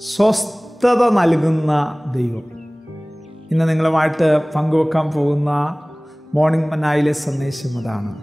സ്വസ്ഥത നൽകുന്ന ദൈവം. ഇന്ന് നിങ്ങളുമായിട്ട് പങ്കുവെക്കാൻ പോകുന്ന മോർണിംഗ് മനായിലെ സന്ദേശം അതാണ്.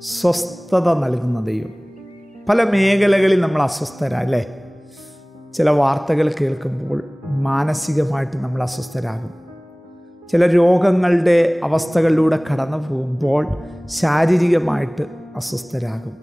സ്വസ്ഥത നൽകുന്ന ദൈവം. പല മേഖലകളിൽ നമ്മൾ അസ്വസ്ഥരല്ലേ ചില വാർത്തകൾ കേൾക്കുമ്പോൾ മാനസികമായിട്ട് നമ്മൾ അസ്വസ്ഥരാകും. ചില രോഗങ്ങളുടെ അവസ്ഥകളിലൂടെ കടന്നു പോകുമ്പോൾ ശാരീരികമായിട്ട് അസ്വസ്ഥരാകും.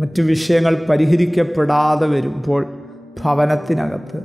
മറ്റു വിഷയങ്ങൾ പരിഹരിക്കപ്പെടാതെ വരുമ്പോൾ ഭവനത്തിനകത്ത്.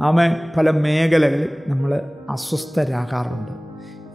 ആമേ പല മേഖലകളിൽ നമ്മൾ അസ്വസ്ഥരാകാറുണ്ട്.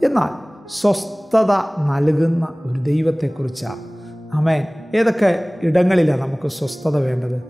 എന്നാൽ സ്വസ്ഥത നൽകുന്ന ഒരു ദൈവത്തെക്കുറിച്ചാണ് ആമേൻ ഏതൊക്കെ ഇടങ്ങളിലാണ് നമുക്ക് സ്വസ്ഥത വേണ്ടത്?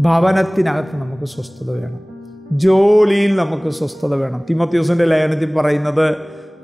ഭവനത്തിനകത്ത് നമുക്ക് സ്വസ്ഥത വേണം. ജോലിയിൽ നമുക്ക് സ്വസ്ഥത വേണം. തിമത്യൂസിന്റെ ലയനത്തിൽ പറയുന്നത്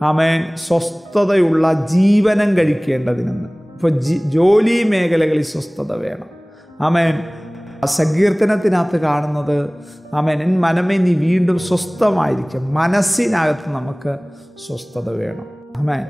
ആമേൻ സ്വസ്ഥതയുള്ള ജീവനം കഴിക്കേണ്ടതിനെന്ന്. ഇപ്പോൾ ജോലി മേഖലകളിൽ സ്വസ്ഥത വേണം. ആമേൻ സങ്കീർത്തനത്തിനകത്ത് കാണുന്നത് ആമേൻ. എൻ മനമേ നീ വീണ്ടും സ്വസ്ഥമായിരിക്കും. മനസ്സിനകത്ത് നമുക്ക് സ്വസ്ഥത വേണം. ആമേൻ.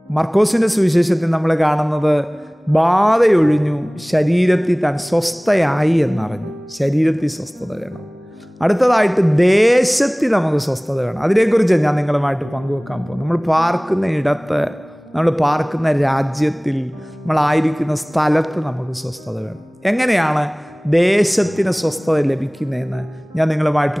മർക്കോസിന്റെ സുവിശേഷത്തിൽ നമ്മൾ കാണുന്നത് ബാധയൊഴിഞ്ഞു ശരീരത്തിൽ താൻ സ്വസ്ഥയായി എന്നറിഞ്ഞു. ശരീരത്തിൽ സ്വസ്ഥത വേണം. അടുത്തതായിട്ട് ദേശത്തിൽ നമുക്ക് സ്വസ്ഥത വേണം. അതിനെക്കുറിച്ച് ഞാൻ നിങ്ങളുമായിട്ട് പങ്കുവെക്കാൻ പോകും നമ്മൾ പാർക്കുന്ന ഇടത്ത് നമ്മൾ പാർക്കുന്ന രാജ്യത്തിൽ നമ്മളായിരിക്കുന്ന സ്ഥലത്ത് നമുക്ക് സ്വസ്ഥത വേണം. എങ്ങനെയാണ് ദേശത്തിന് സ്വസ്ഥത ലഭിക്കുന്നതെന്ന് ഞാൻ നിങ്ങളുമായിട്ട്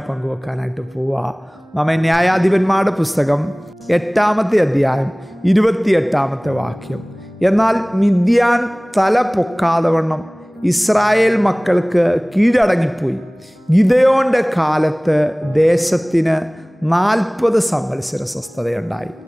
പങ്കുവെക്കാനായിട്ട് പോവുക നമ്മെ ന്യായാധിപന്മാരുടെ പുസ്തകം എട്ടാമത്തെ അധ്യായം ഇരുപത്തിയെട്ടാമത്തെ വാക്യം. എന്നാൽ മിഥ്യാൻ തല പൊക്കാതെ വണ്ണം ഇസ്രായേൽ മക്കൾക്ക് കീഴടങ്ങിപ്പോയി. ഗിതയോന്റെ കാലത്ത് ദേശത്തിന് നാൽപ്പത് സംവത്സര സ്വസ്ഥതയുണ്ടായി.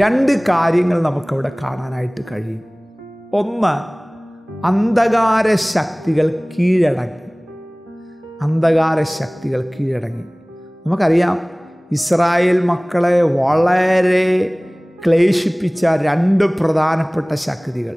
രണ്ട് കാര്യങ്ങൾ നമുക്കവിടെ കാണാനായിട്ട് കഴിയും. ഒന്ന് അന്ധകാര ശക്തികൾ കീഴടങ്ങി. അന്ധകാര ശക്തികൾ കീഴടങ്ങി. നമുക്കറിയാം ഇസ്രായേൽ മക്കളെ വളരെ ക്ലേശിപ്പിച്ച രണ്ട് പ്രധാനപ്പെട്ട ശക്തികൾ.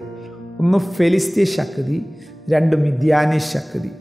ഒന്ന് ഫെലിസ്തീ ശക്തി രണ്ട് മിഥ്യാനി ശക്തി.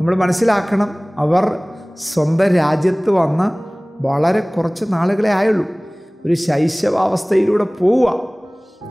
നമ്മൾ മനസ്സിലാക്കണം അവർ സ്വന്തം രാജ്യത്ത് വന്ന് വളരെ കുറച്ച് നാളുകളെ ആയുള്ളൂ. ഒരു ശൈശവാവസ്ഥയിലൂടെ പോവുക.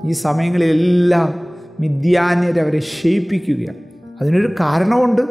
ഈ സമയങ്ങളിലെല്ലാം മിഥ്യാന്യരവരെ ക്ഷയിപ്പിക്കുകയാണ്. അതിനൊരു കാരണമുണ്ട്.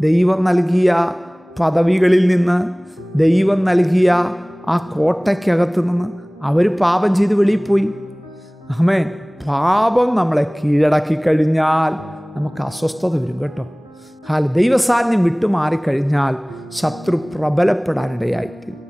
ദൈവം നൽകിയ പദവികളിൽ നിന്ന് ദൈവം നൽകിയ ആ കോട്ടയ്ക്കകത്ത് നിന്ന് അവർ പാപം ചെയ്ത് വെളിയിൽ പോയി. അമ്മേ പാപം നമ്മളെ കീഴടക്കി കഴിഞ്ഞാൽ നമുക്ക് അസ്വസ്ഥത വരും കേട്ടോ. ഹാൽ ദൈവസാന്നിധ്യം വിട്ടുമാറിക്കഴിഞ്ഞാൽ ശത്രു പ്രബലപ്പെടാനിടയായിത്തീരും.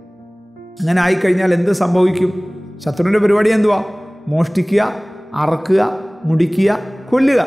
അങ്ങനെ ആയിക്കഴിഞ്ഞാൽ എന്ത് സംഭവിക്കും? ശത്രുവിന്റെ പരിപാടി എന്തുവാ? മോഷ്ടിക്കുക അറക്കുക മുടിക്കുക കൊല്ലുക.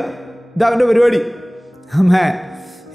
ഇതാ ഇതവന്റെ പരിപാടി. അമ്മേ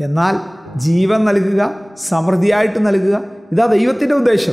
എന്നാൽ ജീവൻ നൽകുക സമൃദ്ധിയായിട്ട് നൽകുക ഇതാ ദൈവത്തിന്റെ ഉദ്ദേശം.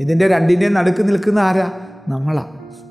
ഇതിന്റെ രണ്ടിന്റെയും നടുക്ക് നിൽക്കുന്ന ആരാ? നമ്മളാ.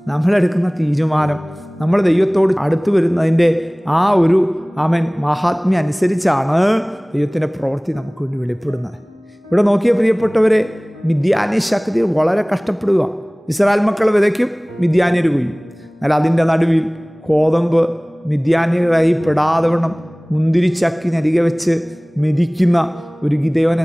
നമ്മളെടുക്കുന്ന തീരുമാനം നമ്മൾ ദൈവത്തോട് അടുത്തു വരുന്നതിന്റെ ആ ഒരു ആമൻ മഹാത്മ്യ അനുസരിച്ചാണ് ദൈവത്തിന്റെ പ്രവൃത്തി നമുക്ക് വേണ്ടി വെളിപ്പെടുന്നത്. ഇവിടെ നോക്കിയ പ്രിയപ്പെട്ടവരെ മിഥ്യാനി ശക്തി വളരെ കഷ്ടപ്പെടുക. ഇസ്രായേൽ മക്കൾ വിതയ്ക്കും മിഥ്യാനിയർ കൊയ്യും. എന്നാൽ അതിന്റെ നടുവിൽ കോതമ്പ് മിഥ്യാനികളായി പെടാതെ വണ്ണം മുന്തിരിച്ചക്കിനരികെ വെച്ച് മെതിക്കുന്ന ഒരു ഗിതയോനെ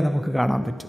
നമുക്ക് കാണാൻ പറ്റും.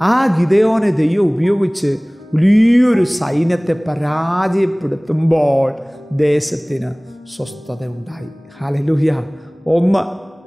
ആ ഗിതയോനെ ദൈവം ഉപയോഗിച്ച് വലിയൊരു സൈന്യത്തെ പരാജയപ്പെടുത്തുമ്പോൾ ദേശത്തിന് സ്വസ്ഥത ഉണ്ടായി. ഹാലലുഹ്യ ഒന്ന്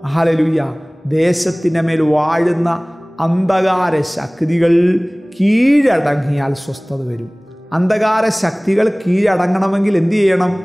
ഹാലലുഹ്യ ദേശത്തിന്റെ മേൽ വാഴുന്ന അന്ധകാര ശക്തികൾ കീഴടങ്ങിയാൽ സ്വസ്ഥത വരും. അന്ധകാര ശക്തികൾ കീഴടങ്ങണമെങ്കിൽ എന്തു ചെയ്യണം?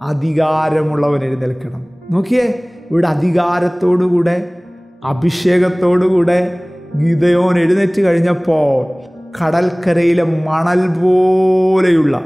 അധികാരമുള്ളവൻ എഴുന്നേൽക്കണം. നോക്കിയേ ഇവിടെ അധികാരത്തോടുകൂടെ അഭിഷേകത്തോടുകൂടെ ഗീതയോൻ എഴുന്നേറ്റ് കഴിഞ്ഞപ്പോൾ കടൽക്കരയിലെ മണൽ പോലെയുള്ള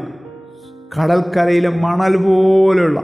കടൽക്കരയിലെ മണൽ പോലെയുള്ള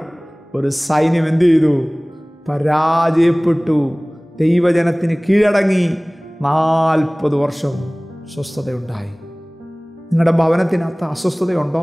ഒരു സൈന്യം എന്ത് ചെയ്തു? പരാജയപ്പെട്ടു. ദൈവജനത്തിന് കീഴടങ്ങി നാൽപ്പത് വർഷം സ്വസ്ഥതയുണ്ടായി നിങ്ങളുടെ ഭവനത്തിനകത്ത് അസ്വസ്ഥതയുണ്ടോ?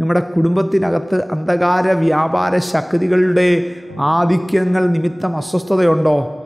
നിങ്ങളുടെ കുടുംബത്തിനകത്ത് അന്ധകാര വ്യാപാര ശക്തികളുടെ ആധിക്യങ്ങൾ നിമിത്തം അസ്വസ്ഥതയുണ്ടോ?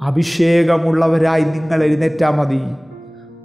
അഭിഷേകമുള്ളവരായി നിങ്ങൾ എഴുന്നേറ്റാൽ മതി.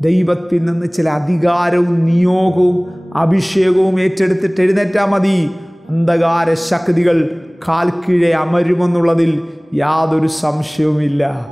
ദൈവത്തിൽ നിന്ന് ചില അധികാരവും നിയോഗവും അഭിഷേകവും ഏറ്റെടുത്തിട്ട് എഴുന്നേറ്റാൽ മതി. അന്ധകാര ശക്തികൾ കാൽ കീഴെ അമരുമെന്നുള്ളതിൽ യാതൊരു സംശയവുമില്ല.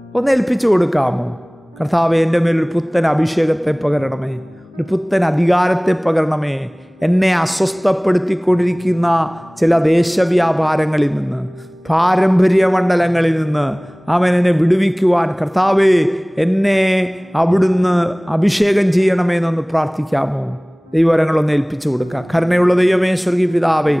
ഒന്ന് ഏൽപ്പിച്ചു കൊടുക്കാമോ? കർത്താവ് എന്റെ മേലൊരു പുത്തൻ അഭിഷേകത്തെ പകരണമേ. ഒരു പുത്തൻ അധികാരത്തെ പകരണമേ. എന്നെ അസ്വസ്ഥപ്പെടുത്തിക്കൊണ്ടിരിക്കുന്ന ചില ദേശവ്യാപാരങ്ങളിൽ നിന്ന് പാരമ്പര്യ മണ്ഡലങ്ങളിൽ നിന്ന് അവൻ എന്നെ വിടുവിക്കുവാൻ കർത്താവേ എന്നെ അവിടുന്ന് അഭിഷേകം ചെയ്യണമെന്നൊന്ന് പ്രാർത്ഥിക്കാമോ? ദൈവരങ്ങളൊന്ന് ഏൽപ്പിച്ചു കൊടുക്കുക. കരുണയുള്ള ദൈവമേ സ്വർഗീയ പിതാവേ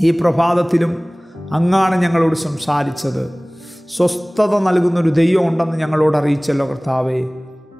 ഈ പ്രഭാതത്തിലും അങ്ങാണ് ഞങ്ങളോട് സംസാരിച്ചത്. സ്വസ്ഥത നൽകുന്നൊരു ദൈവം ഉണ്ടെന്ന് ഞങ്ങളോട് അറിയിച്ചല്ലോ കർത്താവേ.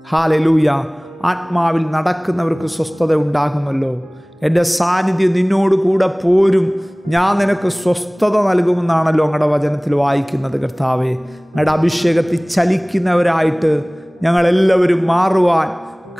ഹാലലൂയ. ആത്മാവിൽ നടക്കുന്നവർക്ക് സ്വസ്ഥത ഉണ്ടാകുമല്ലോ. എന്റെ സാന്നിധ്യം നിന്നോട് കൂടെ പോരും. ഞാൻ നിനക്ക് സ്വസ്ഥത നൽകുമെന്നാണല്ലോ അങ്ങയുടെ വചനത്തിൽ വായിക്കുന്നത് കർത്താവേ. അങ്ങയുടെ അഭിഷേകത്തിൽ ചലിക്കുന്നവരായിട്ട് ഞങ്ങളെല്ലാവരും മാറുവാൻ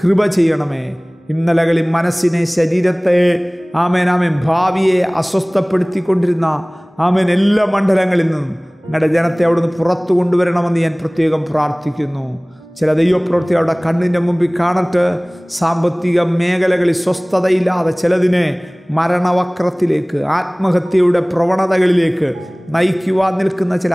കൃപ ചെയ്യണമേ. ഇന്നലകളിൽ മനസ്സിനെ ശരീരത്തെ ആമേൻ ഭാവിയെ അസ്വസ്ഥപ്പെടുത്തിക്കൊണ്ടിരുന്ന ആമേൻ എല്ലാ മണ്ഡലങ്ങളിൽ നിന്നും നിങ്ങളുടെ ജനത്തെ അവിടുന്ന് പുറത്തു കൊണ്ടുവരണമെന്ന് ഞാൻ പ്രത്യേകം പ്രാർത്ഥിക്കുന്നു. ചില ദൈവപ്രവൃത്തി അവരുടെ കണ്ണിന്റെ മുമ്പിൽ കാണട്ട്. സാമ്പത്തിക മേഖലകളിൽ സ്വസ്ഥതയില്ലാതെ ചിലതിനെ മരണവക്രത്തിലേക്ക് ആത്മഹത്യയുടെ പ്രവണതകളിലേക്ക് നയിക്കുവാൻ നിൽക്കുന്ന ചില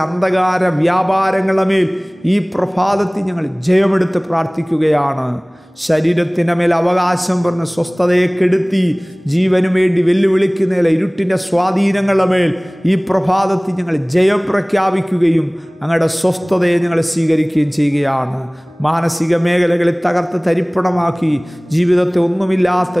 അന്ധകാര വ്യാപാരങ്ങളുടെ മേൽ ഈ പ്രഭാതത്തിൽ ഞങ്ങൾ ജയമെടുത്ത് പ്രാർത്ഥിക്കുകയാണ്. ശരീരത്തിന്റെ മേൽ അവകാശം പറഞ്ഞ് സ്വസ്ഥതയെ കെടുത്തി ജീവനു വേണ്ടി വെല്ലുവിളിക്കുന്ന ഇരുട്ടിന്റെ സ്വാധീനങ്ങളുടെ മേൽ ഈ പ്രഭാതത്തിൽ ഞങ്ങൾ ജയം പ്രഖ്യാപിക്കുകയും അങ്ങയുടെ സ്വസ്ഥതയെ ഞങ്ങൾ സ്വീകരിക്കുകയും ചെയ്യുകയാണ്. മാനസിക മേഖലകളിൽ തകർത്ത് തരിപ്പണമാക്കി ജീവിതത്തെ ഒന്നുമില്ലാത്ത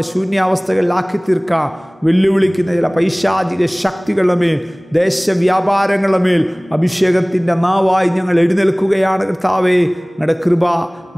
ശൂന്യാവസ്ഥകളിലാക്കി തീർക്കാം. വെല്ലുവിളിക്കുന്ന ചില പൈശാചിക ശക്തികളുടെ മേൽ ദേശവ്യാപാരങ്ങളുടെ മേൽ അഭിഷേകത്തിന്റെ നാവായി ഞങ്ങൾ എഴുന്നേൽക്കുകയാണ് കർത്താവേ. നിങ്ങളുടെ കൃപ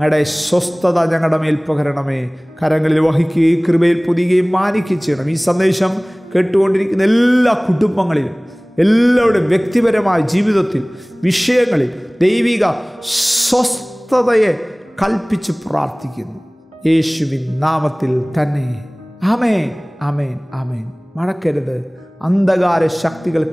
ഞങ്ങളുടെ സ്വസ്ഥത ഞങ്ങളുടെ മേൽ പകരണമേ. കരങ്ങളിൽ വഹിക്കുകയും കൃപയിൽ പൊതിയുകയും മാനിക്കുകയും ചെയ്യണം. ഈ സന്ദേശം കേട്ടുകൊണ്ടിരിക്കുന്ന എല്ലാ കുടുംബങ്ങളിലും എല്ലാവരുടെയും വ്യക്തിപരമായ ജീവിതത്തിൽ വിഷയങ്ങളിൽ ദൈവിക സ്വസ്ഥതയെ കൽപ്പിച്ച് പ്രാർത്ഥിക്കുന്നു. യേശുവിൻ നാമത്തിൽ തന്നെ. അമേൻ അമേൻ അമേൻ മറക്കരുത് അന്ധകാര ശക്തികൾ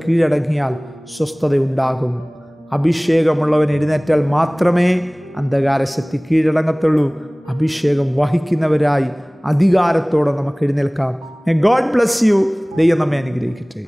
കീഴടങ്ങിയാൽ സ്വസ്ഥതയുണ്ടാകും. അഭിഷേകമുള്ളവൻ എഴുന്നേറ്റാൽ മാത്രമേ അന്ധകാര ശക്തി കീഴടങ്ങത്തുള്ളൂ. അഭിഷേകം വഹിക്കുന്നവരായി അധികാരത്തോടെ നമുക്ക് എഴുന്നേൽക്കാം. ഗോഡ് ബ്ലസ് യു ദൈവം നമ്മെ അനുഗ്രഹിക്കട്ടെ.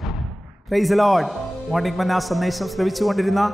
പ്രൈസ് ലോഡ് മോർണിംഗ് മന്ന സന്ദേശം ശ്രമിച്ചുകൊണ്ടിരുന്ന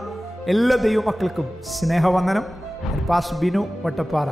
എല്ലാ ദൈവമക്കൾക്കും സ്നേഹവന്ദനം. പാസ് ബിനു വട്ടപ്പാറ.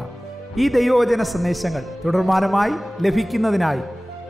ഈ ദൈവവചന സന്ദേശങ്ങൾ തുടർമാനമായി ലഭിക്കുന്നതിനായി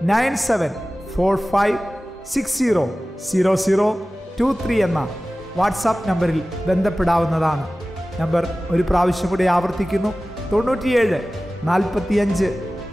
nine seven four five six zero zero zero two three എന്ന വാട്സാപ്പ് നമ്പറിൽ ബന്ധപ്പെടാവുന്നതാണ്. നമ്പർ ഒരു പ്രാവശ്യം കൂടി ആവർത്തിക്കുന്നു. തൊണ്ണൂറ്റിയേഴ് നാൽപ്പത്തിയഞ്ച്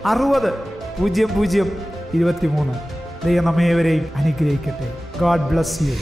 അറുപത് പൂജ്യം പൂജ്യം ഇരുപത്തി മൂന്ന് ദൈവം നമ്മേവരെയും അനുഗ്രഹിക്കട്ടെ. God bless you.